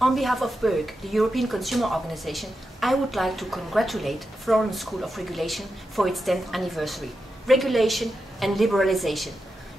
On behalf of BEUC, the European Consumer Organization, I would like to congratulate Florence School of Regulation for its 10th anniversary. Regulation and liberalization.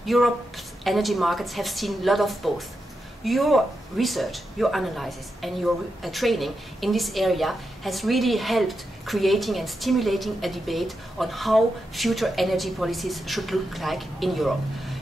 Europe's energy markets have seen a lot of both. Your research, your analysis, and your uh, training in this area has really helped creating and stimulating a debate on how future energy policies should look like in Europe.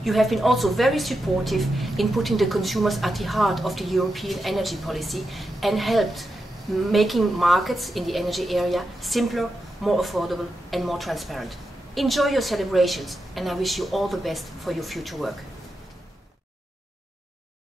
You have been also very supportive in putting the consumers at the heart of the European energy policy and helped making markets in the energy area simpler, more affordable and more transparent. Enjoy your celebrations and I wish you all the best for your future work.